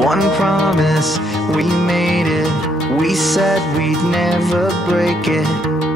one promise. We made it. We said we'd never break it.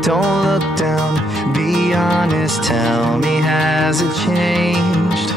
Don't look down, be honest. Tell me, has it changed?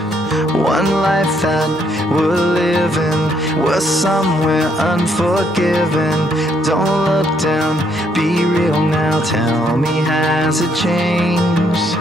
One life that we're living, we're somewhere unforgiven. Don't look down, be real now. Tell me, has it changed?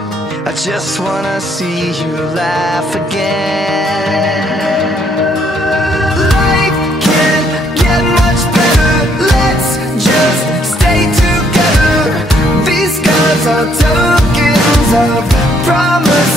I just wanna see you laugh again.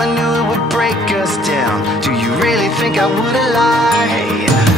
I knew it would break us down Do you really think I would have lied?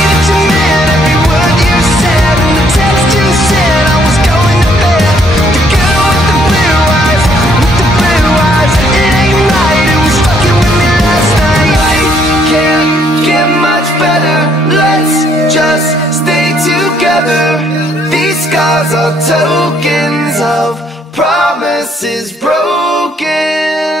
stars are tokens of promises broken.